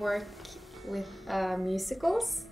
work with uh, musicals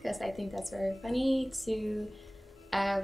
because I think that's very funny to uh,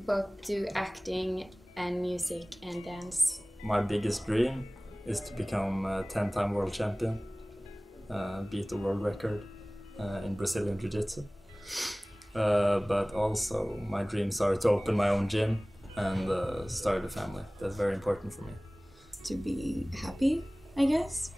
both do acting and music and dance. My biggest dream is to become a 10 time world champion, uh, beat the world record uh, in Brazilian Jiu Jitsu. Uh, but also, my dreams are to open my own gym and uh, start a family. That's very important for me. To be happy, I guess.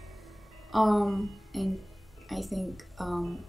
Um, and I think um,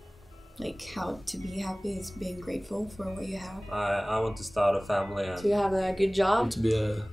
like how to be happy is being grateful for what you have. I, I want to start a family and To have a good job. To be a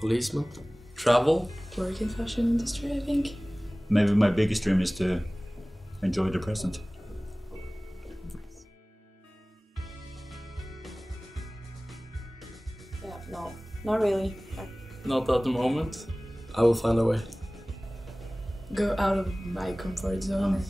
policeman. Travel. Work in fashion industry, I think. Maybe my biggest dream is to enjoy the present. Yeah, no, not really. not at the moment. I will find a way. Go out of my comfort zone.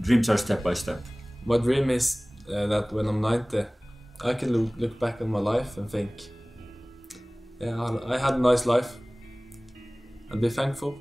Dreams are step by step. My dream is uh, that when I'm 90, I can look, look back on my life and think, yeah, I I had a nice life. And be thankful